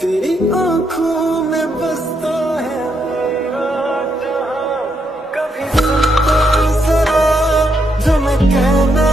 तेरी आँखों में बसता है कभी सुनता जो मैं कहना